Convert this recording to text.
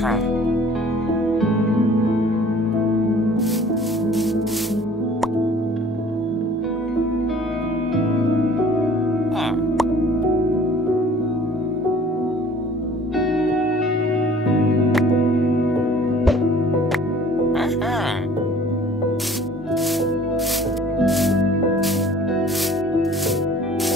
嗨。